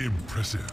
Impressive.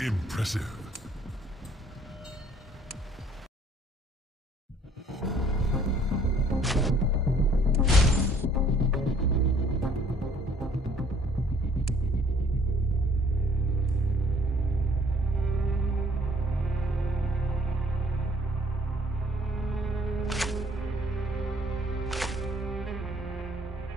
Impressive.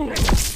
Yeah.